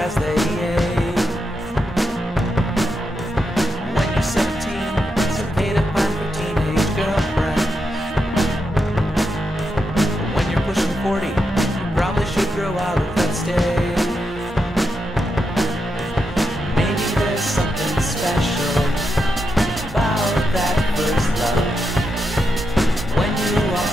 as they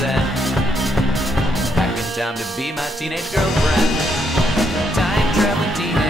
sent Back in time to be my teenage girlfriend. Time traveling teenage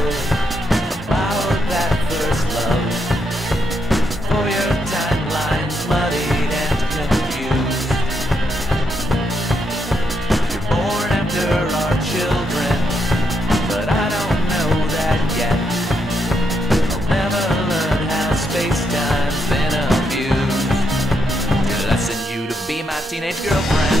teenage girlfriend.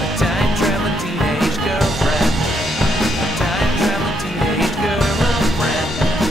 A time traveling teenage girlfriend. A time traveling teenage girlfriend.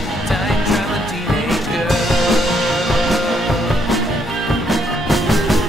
A time traveling teenage girl.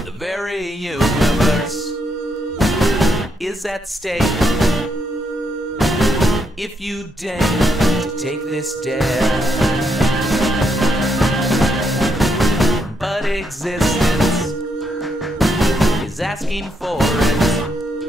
The very universe is at stake. If you dare to take this dare, but exists asking for it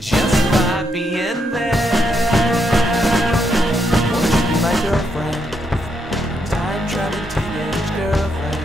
just by being there. Won't you be my girlfriend? Time traveling teenage girlfriend.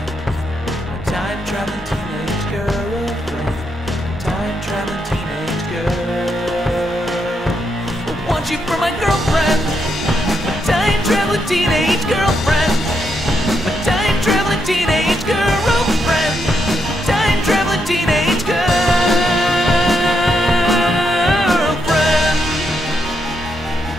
Time traveling